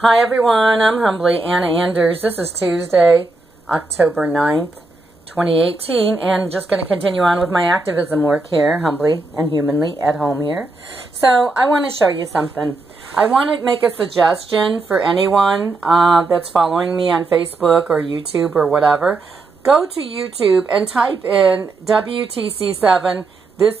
Hi everyone, I'm Humbly Anna Anders. This is Tuesday, October 9th, 2018, and just going to continue on with my activism work here, humbly and humanly at home here. So I want to show you something. I want to make a suggestion for anyone uh, that's following me on Facebook or YouTube or whatever. Go to YouTube and type in WTC7, this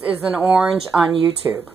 is an orange on YouTube.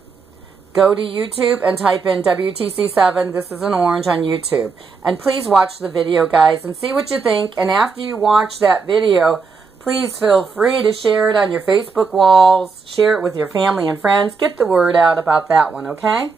Go to YouTube and type in WTC7, this is an orange on YouTube. And please watch the video, guys, and see what you think. And after you watch that video, please feel free to share it on your Facebook walls, share it with your family and friends. Get the word out about that one, okay?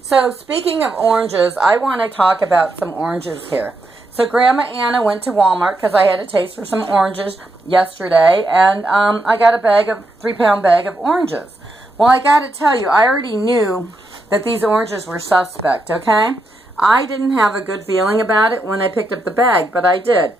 So speaking of oranges, I want to talk about some oranges here. So Grandma Anna went to Walmart because I had a taste for some oranges yesterday, and um, I got a bag of, three-pound bag of oranges. Well, I got to tell you, I already knew that these oranges were suspect, okay? I didn't have a good feeling about it when I picked up the bag, but I did.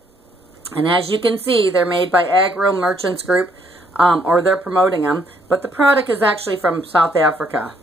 And as you can see, they're made by Agro Merchants Group, um, or they're promoting them, but the product is actually from South Africa.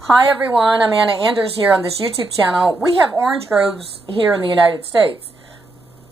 Hi everyone, I'm Anna Anders here on this YouTube channel. We have orange groves here in the United States.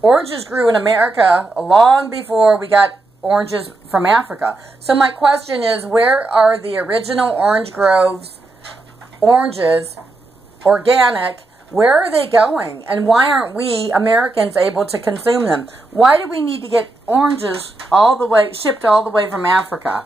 Oranges grew in America long before we got oranges from Africa. So my question is, where are the original orange groves, oranges, organic, where are they going? And why aren't we, Americans, able to consume them? Why do we need to get oranges all the way, shipped all the way from Africa?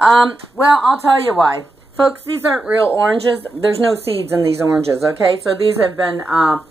Um, well, I'll tell you why. Folks, these aren't real oranges. There's no seeds in these oranges, okay? So these have been uh,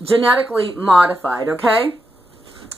genetically modified, okay?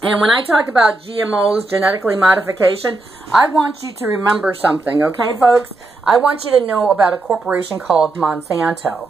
And when I talk about GMOs, genetically modification, I want you to remember something, okay, folks? I want you to know about a corporation called Monsanto.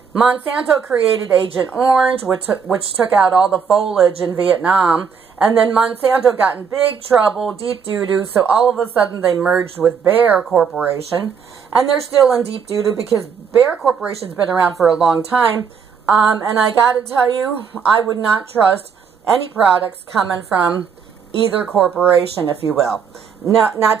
Monsanto created Agent Orange, which, which took out all the foliage in Vietnam. And then Monsanto got in big trouble, deep doo-doo, so all of a sudden they merged with Bayer Corporation. And they're still in deep doo-doo because Bayer Corporation's been around for a long time. Um, and I got to tell you, I would not trust any products coming from either corporation, if you will. Not, not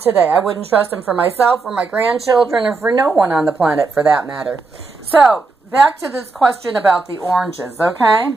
today. I wouldn't trust them for myself or my grandchildren or for no one on the planet for that matter. So, back to this question about the oranges, okay?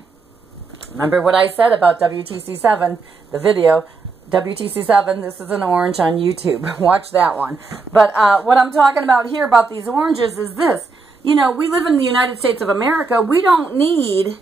Remember what I said about WTC7, the video. WTC7, this is an orange on YouTube. Watch that one. But uh, what I'm talking about here about these oranges is this. You know, we live in the United States of America. We don't need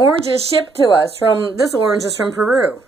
oranges shipped to us from, this orange is from Peru.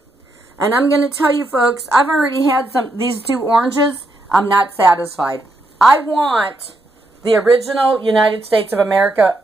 And I'm going to tell you folks, I've already had some these two oranges. I'm not satisfied. I want the original United States of America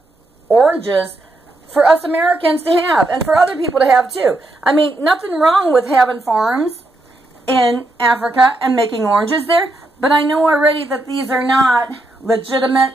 oranges for us Americans to have and for other people to have too. I mean, nothing wrong with having farms in Africa and making oranges there, but I know already that these are not legitimate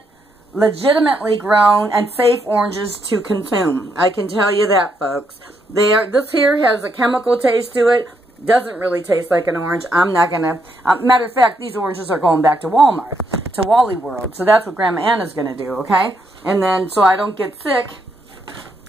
legitimately grown and safe oranges to consume. I can tell you that, folks. They are. This here has a chemical taste to it. Doesn't really taste like an orange. I'm not going to... Uh, matter of fact, these oranges are going back to Walmart, to Wally World. So that's what Grandma Anna's going to do, okay? And then, so I don't get sick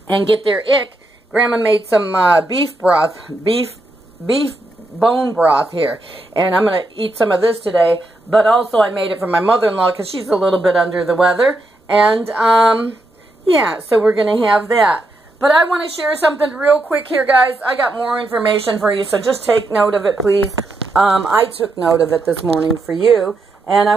and get their ick, Grandma made some uh, beef broth, beef, beef bone broth here. And I'm going to eat some of this today. But also I made it for my mother-in-law because she's a little bit under the weather. And, um, yeah, so we're going to have that. But I want to share something real quick here, guys. I got more information for you, so just take note of it, please. Um, I took note of it this morning for you, and I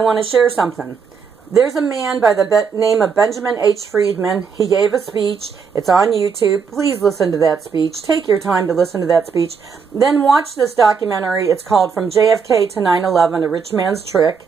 want to share something. There's a man by the name of Benjamin H. Freedman. He gave a speech. It's on YouTube. Please listen to that speech. Take your time to listen to that speech. Then watch this documentary. It's called From JFK to 9-11, A Rich Man's Trick.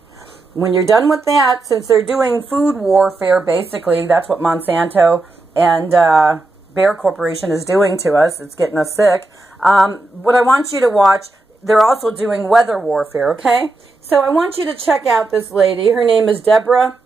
When you're done with that, since they're doing food warfare, basically, that's what Monsanto and uh, Bayer Corporation is doing to us. It's getting us sick. Um, what I want you to watch they're also doing weather warfare, okay? So I want you to check out this lady. Her name is Deborah,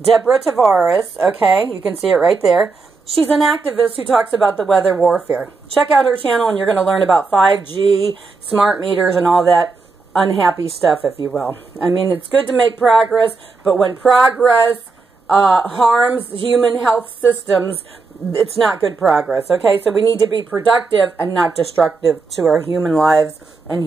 Deborah Tavares, okay? You can see it right there. She's an activist who talks about the weather warfare. Check out her channel and you're going to learn about 5G, smart meters, and all that unhappy stuff, if you will. I mean, it's good to make progress, but when progress uh, harms human health systems, it's not good progress, okay? So we need to be productive and not destructive to our human lives and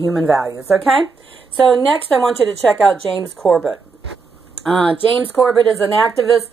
human values, okay? So next I want you to check out James Corbett. Uh, James Corbett is an activist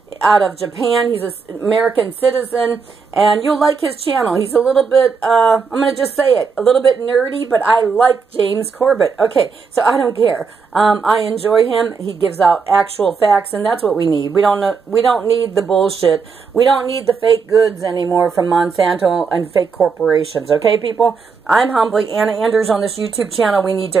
out of Japan. He's an American citizen, and you'll like his channel. He's a little bit, uh, I'm going to just say it, a little bit nerdy, but I like James Corbett. Okay, so I don't care. Um, I enjoy him. He gives out actual facts, and that's what we need. We don't know, we don't need the bullshit. We don't need the fake goods anymore from Monsanto and fake corporations. Okay, people? I'm humbly Anna Anders on this YouTube channel. We need to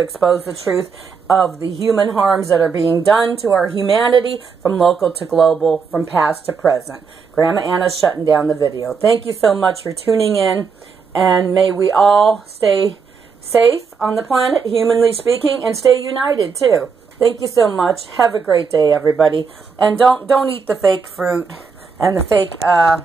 expose the truth of the human harms that are being done to our humanity from local to global, from past to present. Grandma Anna's shutting down the video. Thank you so much for tuning in, and may we all stay safe on the planet, humanly speaking, and stay united too. Thank you so much. Have a great day, everybody. And don't don't eat the fake fruit and the fake uh,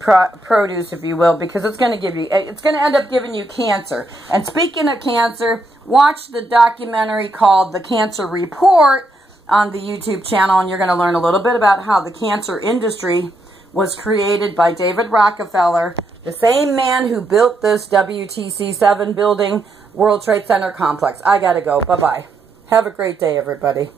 pro produce, if you will, because it's going to give you, it's going to end up giving you cancer. And speaking of cancer, watch the documentary called The Cancer Report on the YouTube channel, and you're going to learn a little bit about how the cancer industry was created by David Rockefeller, the same man who built this WTC 7 building World Trade Center complex. I got to go. Bye-bye. Have a great day, everybody.